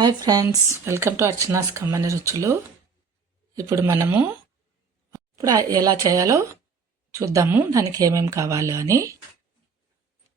Hi friends welcome to Archana's కమ్మని రుచులు. ఇప్పుడు మనము ఇప్పుడు ఎలా చేయాలో చూద్దాము దానికి ఏమేమి కావాలో అని.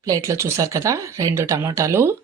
ప్లేట్లో చూసారు కదా రెండు టమాటాలు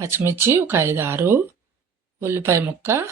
పచ్చిమిర్చి ఒక ఐదు ఆరు ఉల్లిపాయ ముక్క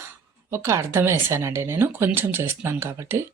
ఒక అర్థం వేసానండి నేను కొంచెం చేస్తున్నాను కాబట్టి.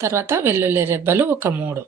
తర్వాత వెల్లుల్లి రెబ్బలు ఒక మూడు.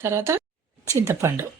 తర్వాత చింతపండు.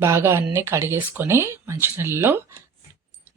బాగా అన్నీ కడిగేసుకొని మంచినీళ్ళలో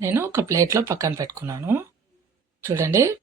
నేను ఒక ప్లేట్లో పక్కన పెట్టుకున్నాను. చూడండి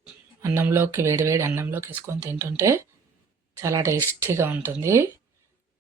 అన్నంలోకి వేడివేడి అన్నంలోకి వేసుకొని తింటుంటే చాలా టేస్టీగా ఉంటుంది.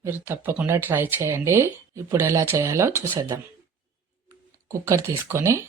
మీరు తప్పకుండా ట్రై చేయండి. ఇప్పుడు ఎలా చేయాలో చూసేద్దాం. కుక్కర్ తీసుకొని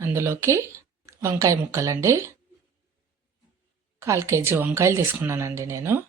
అందులోకి వంకాయ ముక్కలండి. కాల్ కేజీ వంకాయలు తీసుకున్నానండి నేను.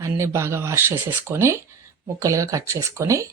అన్నీ బాగా వాష్ చేసేసుకొని ముక్కలుగా కట్ చేసుకొని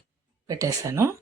పెట్టేశాను.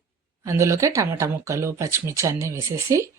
అందులోకి టమాటా ముక్కలు పచ్చిమిర్చి అన్నీ వేసేసి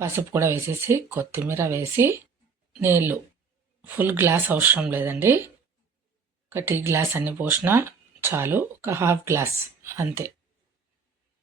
పసుపు కూడా వేసేసి కొత్తిమీర వేసి నీళ్ళు. ఫుల్ గ్లాస్ అవసరం లేదండి. ఒక టీ గ్లాస్ అన్ని పోసినా చాలు. ఒక హాఫ్ గ్లాస్ అంతే.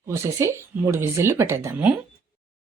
పోసేసి మూడు విజిల్లు పెట్టేద్దాము.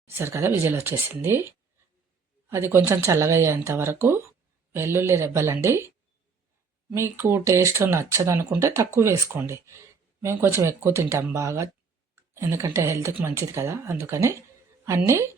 సరే కదా విజిల్ వచ్చేసింది. అది కొంచెం చల్లగా అయ్యేంత వరకు వెల్లుల్లి రెబ్బలండి. మీకు టేస్ట్ నచ్చదు అనుకుంటే తక్కువ వేసుకోండి. మేము కొంచెం ఎక్కువ తింటాం బాగా. ఎందుకంటే హెల్త్కి మంచిది కదా. అందుకని అన్నీ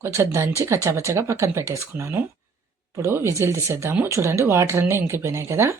కొంచెం దంచి కచ్చాపచ్చగా పక్కన పెట్టేసుకున్నాను. ఇప్పుడు విజిల్ తీసేద్దాము. చూడండి వాటర్ అన్నీ ఇంకిపోయినాయి కదా.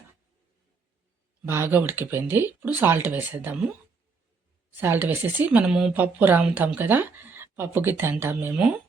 బాగా ఉడికిపోయింది. ఇప్పుడు సాల్ట్ వేసేద్దాము. సాల్ట్ వేసేసి మనము పప్పు రాముతాం కదా పప్పుకి తింటాం మేము.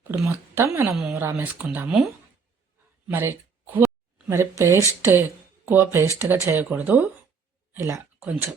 ఇప్పుడు మొత్తం మనము రామేసుకుందాము. మరి ఎక్కువ మరి పేస్ట్ ఎక్కువ పేస్ట్గా చేయకూడదు. ఇలా కొంచెం.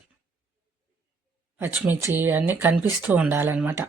పచ్చిమిర్చి అన్నీ కనిపిస్తూ ఉండాలన్నమాట.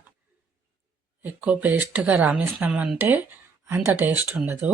ఎక్కువ పేస్ట్గా రామేసినామంటే అంత టేస్ట్ ఉండదు.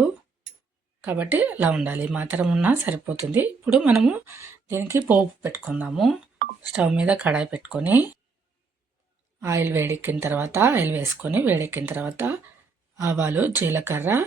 కాబట్టి ఇలా ఉండాలి. మాత్రం ఉన్నా సరిపోతుంది. ఇప్పుడు మనము దీనికి పోపు పెట్టుకుందాము. స్టవ్ మీద కడాయి పెట్టుకొని ఆయిల్ వేడెక్కిన తర్వాత ఆయిల్ వేసుకొని వేడెక్కిన తర్వాత ఆవాలు జీలకర్ర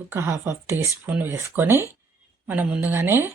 ఒక హాఫ్ హాఫ్ టీ స్పూన్ వేసుకొని మనం ముందుగానే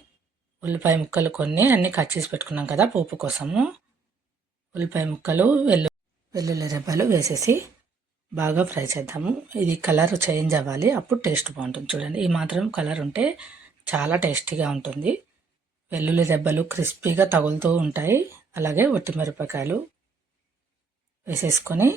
ఉల్లిపాయ ముక్కలు కొన్ని అన్నీ కట్ చేసి పెట్టుకున్నాం కదా పోపు కోసము. ఉల్లిపాయ ముక్కలు వెల్లు వెల్లుల్లి రెబ్బలు వేసేసి బాగా ఫ్రై చేద్దాము. ఇది కలర్ చేంజ్ అవ్వాలి. అప్పుడు టేస్ట్ బాగుంటుంది. చూడండి ఈ మాత్రం కలర్ ఉంటే చాలా టేస్టీగా ఉంటుంది. వెల్లుల్లి రెబ్బలు క్రిస్పీగా తగులుతూ ఉంటాయి. అలాగే ఒట్టిమిరపకాయలు వేసేసుకొని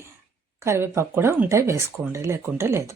కరివేపాకు కూడా ఉంటాయి వేసుకోండి లేకుంటే లేదు.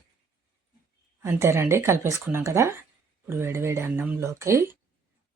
అంతేనండి కలిపేసుకున్నాం కదా. ఇప్పుడు వేడివేడి అన్నంలోకి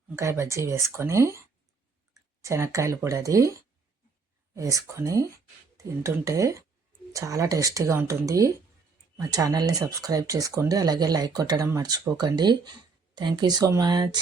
వంకాయ బజ్జీ వేసుకొని శనక్కాయలు కూడా అది వేసుకొని తింటుంటే చాలా టేస్టీగా ఉంటుంది. మా ఛానల్ని సబ్స్క్రైబ్ చేసుకోండి. అలాగే లైక్ కొట్టడం మర్చిపోకండి. Thank you so much.